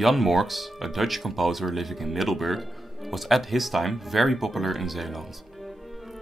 Jan Morks, a Dutch composer living in Middelburg, was at his time very popular in Zeeland.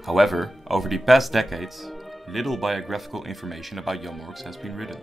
However, over the past decades, little biographical information about Jan Morks has been written.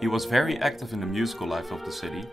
He was very active in the musical life of the city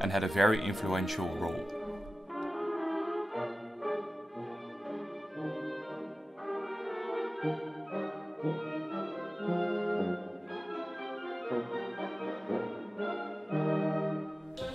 and had a very influential role.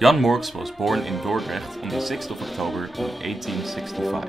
Jan Morks was born in Dordrecht on the 6th of October in 1865.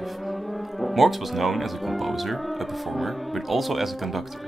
Morks was known as a composer, a performer, but also as a conductor.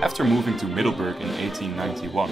After moving to Middelburg in 1891,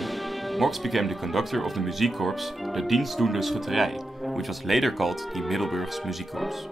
Morks became the conductor of the muziekkorps de Dienstdoende Schutterij, which was later called the Middelburgs Muziekkorps.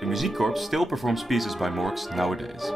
The muziekkorps still performs pieces by Morks nowadays.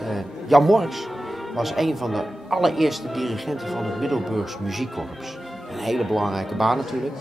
Uh, Jan Morks was een van de allereerste dirigenten van het Middelburgs Muziekkorps. Een hele belangrijke baan natuurlijk.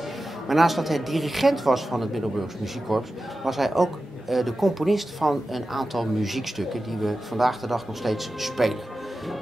Maar naast dat hij dirigent was van het Middelburgs Muziekkorps, was hij ook uh, de componist van een aantal muziekstukken die we vandaag de dag nog steeds spelen.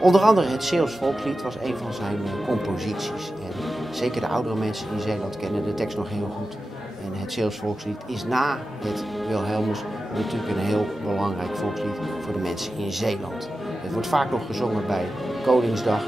Onder andere het Zeeuws volkslied was een van zijn uh, composities. En zeker de oudere mensen in Zeeland kennen de tekst nog heel goed. En het Zeeuws volkslied is na het Wilhelmus natuurlijk een heel belangrijk volkslied voor de mensen in Zeeland. Het wordt vaak nog gezongen bij Koningsdag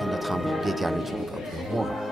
en dat gaan we dit jaar natuurlijk ook weer horen.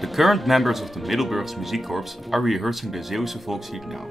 The current members of the Middelburgs Muziekkorps are rehearsing the Zeeuwse Volkslied now.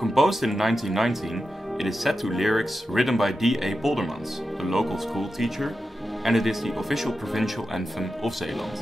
Composed in 1919, it is set to lyrics written by D.A. Poldermans, a local school teacher, and it is the official provincial anthem of Zeeland.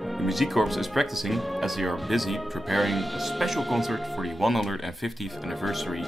The Muziekkorps is practicing as they are busy preparing a special concert for the 150th anniversary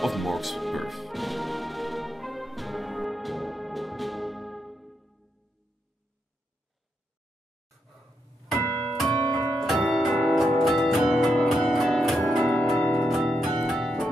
of Mork's birth.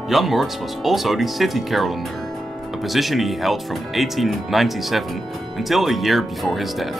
Jan Morks was also the city carillonneur, a position he held from 1897 until a year before his death.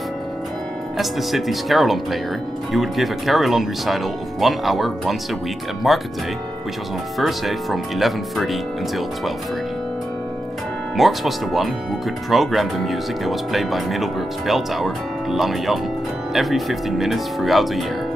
As the city's carillon player, he would give a carillon recital of one hour once a week at Market Day, which was on Thursday from 11.30 until 12.30. Morks was the one who could program the music that was played by Middelburg's bell tower, the Lange Jan, every 15 minutes throughout the year.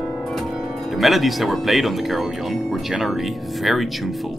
The melodies that were played on the carillon were generally very tuneful.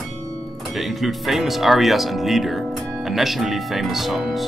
They include famous arias and lieder, and nationally famous songs.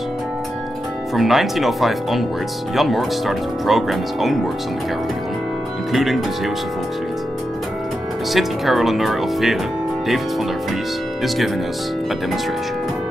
From 1905 onwards, Jan Morks started to program his own works on the carillon, including the Zeeuwse Volkslied. The city carillonneur of Veere, David van der Vlies, is giving us a demonstration.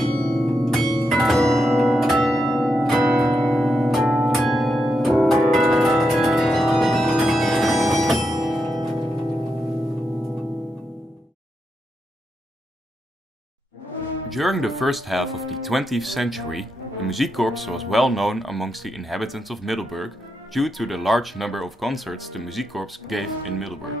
During the first half of the 20th century, the Muziekkorps was well known amongst the inhabitants of Middelburg due to the large number of concerts the Muziekkorps gave in Middelburg.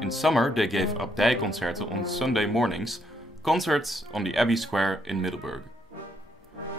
In summer, they gave Abdijconcerten on Sunday mornings, concerts on the Abbey Square in Middelburg.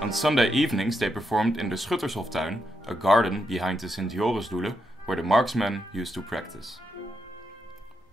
On Sunday evenings, they performed in the Schuttershoftuin, a garden behind the St. Jorisdoelen, where the marksmen used to practice.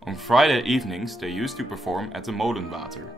On Friday evenings, they used to perform at the Molenwater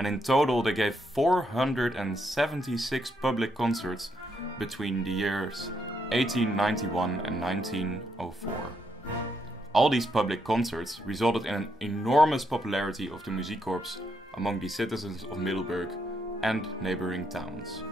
and in total they gave 476 public concerts between the years 1891 and 1904. All these public concerts resulted in an enormous popularity of the Muziekkorps among the citizens of Middelburg and neighboring towns.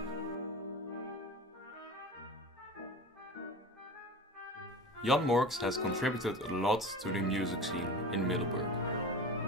Jan Morks has contributed a lot to the music scene in Middelburg.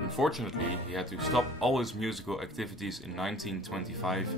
Unfortunately, he had to stop all his musical activities in 1925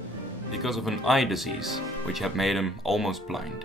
because of an eye disease, which had made him almost blind.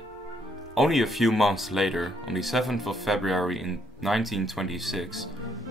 Only a few months later, on the 7th of February in 1926,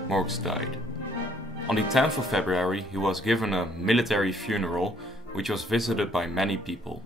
Morks died. On the 10th of February, he was given a military funeral, which was visited by many people.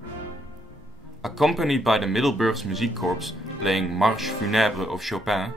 Accompanied by the Middelburgs Muziekkorps playing Marche Funèbre of Chopin,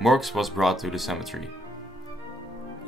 Morks was brought to the cemetery.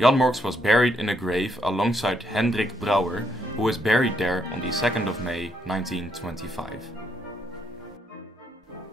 Jan Morks was buried in a grave alongside Hendrik Brouwer, who was buried there on the 2nd of May 1925.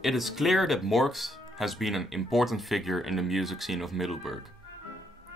It is clear that Morks has been an important figure in the music scene of Middelburg.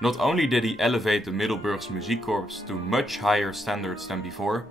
Not only did he elevate the Middelburgs Muziekkorps to much higher standards than before,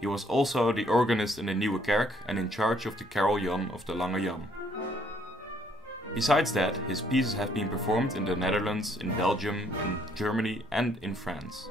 he was also the organist in the Nieuwe Kerk and in charge of the carillon of the Lange Jan. Besides that, his pieces have been performed in the Netherlands, in Belgium, in Germany and in France.